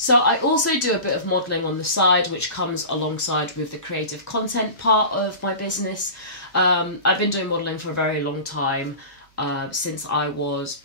So I also do a bit of modelling on the side, which comes alongside with the creative content part of my business. Um, I've been doing modelling for a very long time, uh, since I was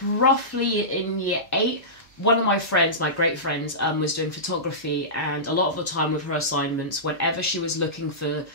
roughly in year eight. One of my friends, my great friends, um, was doing photography, and a lot of the time with her assignments, whenever she was looking for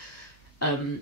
um,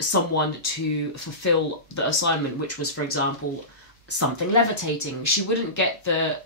someone to fulfill the assignment, which was, for example, something levitating, she wouldn't get the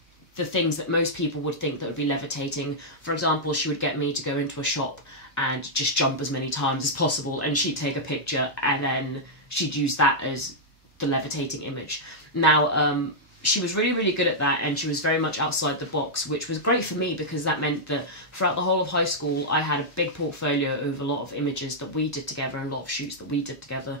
the things that most people would think that would be levitating. For example, she would get me to go into a shop and just jump as many times as possible, and she'd take a picture, and then she'd use that as the levitating image. Now, um, she was really, really good at that, and she was very much outside the box, which was great for me because that meant that throughout the whole of high school, I had a big portfolio of a lot of images that we did together and a lot of shoots that we did together.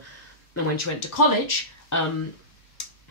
And when she went to college, um,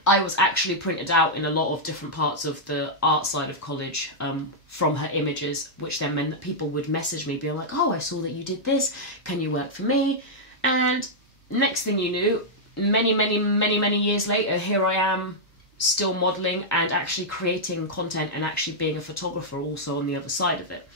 I was actually printed out in a lot of different parts of the art side of college um, from her images, which then meant that people would message me, being like, "Oh, I saw that you did this. Can you work for me?" And next thing you knew, many, many, many, many years later, here I am still modeling and actually creating content and actually being a photographer also on the other side of it.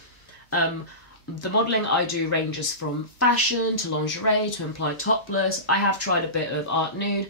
Um, the modeling I do ranges from fashion to lingerie to implied topless. I have tried a bit of art nude,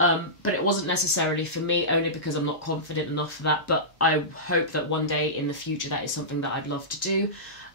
um, but it wasn't necessarily for me only because I'm not confident enough for that. But I hope that one day in the future that is something that I'd love to do.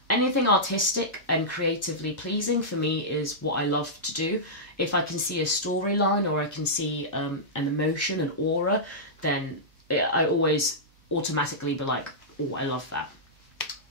Anything artistic and creatively pleasing for me is what I love to do. If I can see a storyline or I can see um, an emotion, an aura, then I always automatically be like, oh, I love that.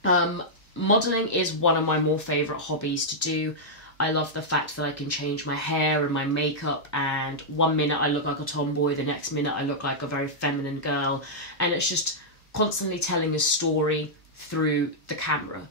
Um, modeling is one of my more favorite hobbies to do. I love the fact that I can change my hair and my makeup, and one minute I look like a tomboy, the next minute I look like a very feminine girl, and it's just constantly telling a story through the camera.